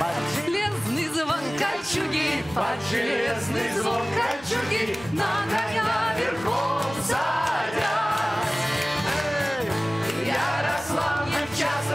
Под железный звон кольчуги, под железный звон кольчуги, на коня верхом садясь. Эй, я росла в час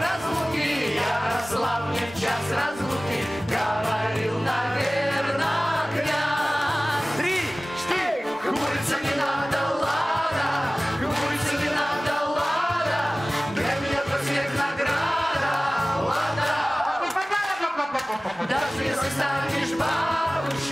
Даже если станешь бабушкой,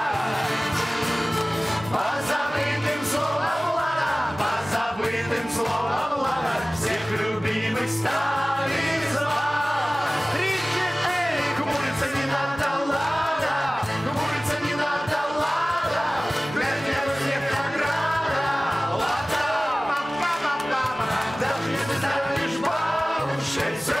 Shades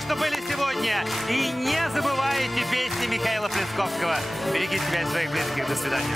что были сегодня. И не забывайте песни Михаила Плесковского. Берегите себя и своих близких. До свидания.